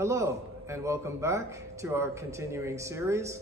Hello, and welcome back to our continuing series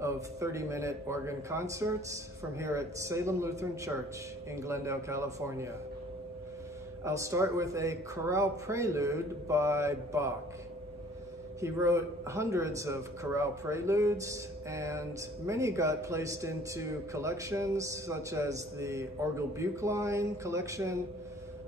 of 30-minute organ concerts from here at Salem Lutheran Church in Glendale, California. I'll start with a chorale prelude by Bach. He wrote hundreds of chorale preludes and many got placed into collections such as the Orgel Buchlein collection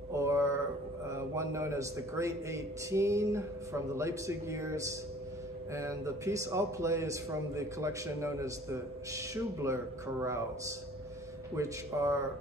or uh, one known as the Great 18 from the Leipzig years. And the piece I'll play is from the collection known as the Schubler chorales, which are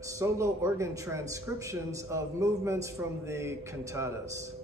solo organ transcriptions of movements from the cantatas.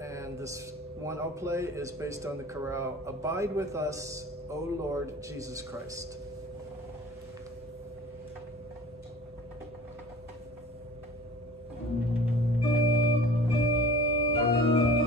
And this one I'll play is based on the chorale, Abide with Us, O Lord Jesus Christ. The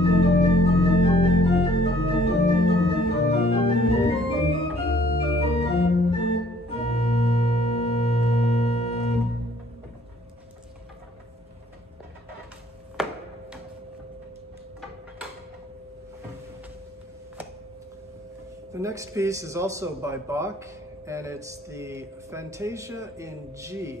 next piece is also by Bach, and it's the Fantasia in G,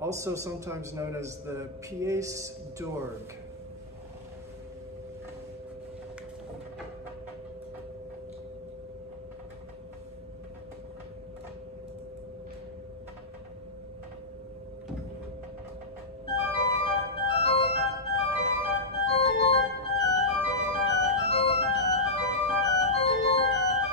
also sometimes known as the Pièce d'Orgue.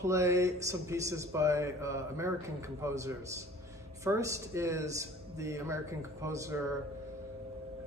Play some pieces by uh, American composers. First is the American composer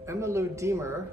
Emma Lou Diemer,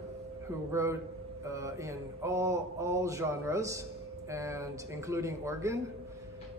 who wrote uh, in all, all genres, and including organ.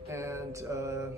And uh,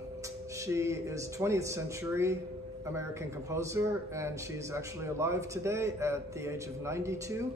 she is 20th century American composer, and she's actually alive today at the age of 92.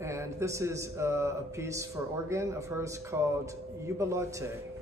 And this is uh, a piece for organ of hers called Jubilate.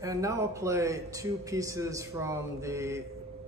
And now I'll play two pieces from the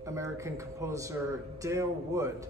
American composer Dale Wood.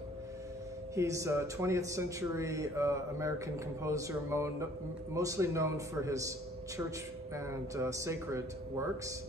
He's a 20th century uh, American composer, mo mostly known for his church and uh, sacred works.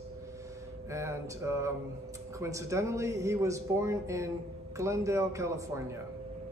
And um, coincidentally, he was born in Glendale, California.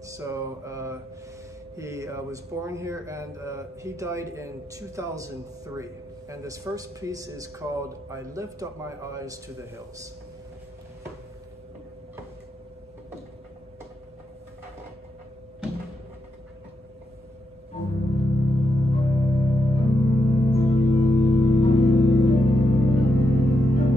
So uh, he uh, was born here and uh, he died in 2003. And this first piece is called I Lift Up My Eyes to the Hills.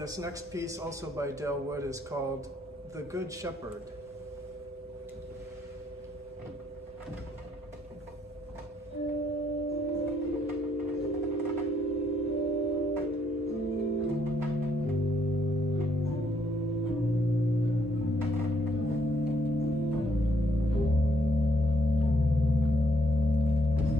This next piece, also by Dale Wood, is called The Good Shepherd.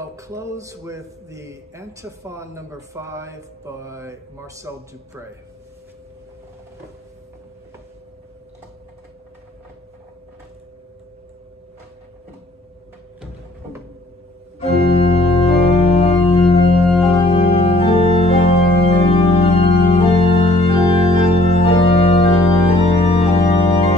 I'll close with the antiphon number five by Marcel Dupré.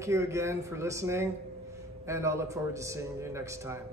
Thank you again for listening, and I'll look forward to seeing you next time.